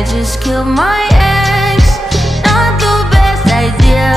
I just killed my ex. Not the best idea.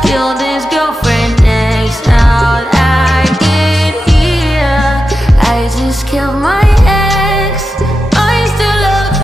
Killed his girlfriend next. Now I get here? I just killed my ex.